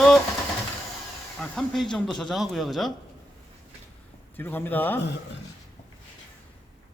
해서 한 3페이지 정도 저장하고요, 그죠? 뒤로 갑니다.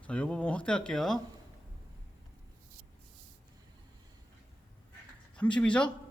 자, 이 부분 확대할게요. 30이죠?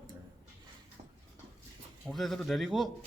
오프셋으로 내리고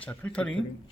자 필터링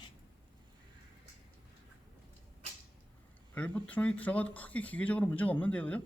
밸브 트론이 들어가도 크게 기계적으로 문제가 없는데요 그죠?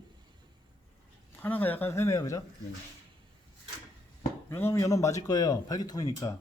하나가 약간 세네요 그죠? 네. 요놈이 요놈 맞을 거예요排기통이니까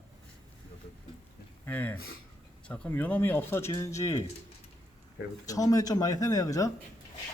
예. 자 그럼 요놈이 없어지는지 처음에 좀 많이 세네요 그죠?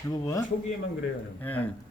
이 부분 초기에만 그래요. 형. 예. 한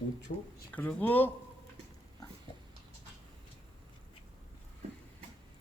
5초? 그리고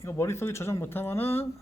이거 머릿속에 저장 못하면은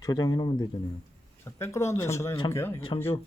조정해 놓으면 되잖아요. 자 백그라운드에 저장해 놓을게요 참조.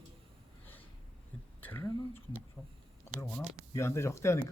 될래나? 잠깐만 그대로 오나? 이게 안 되죠 확대하니까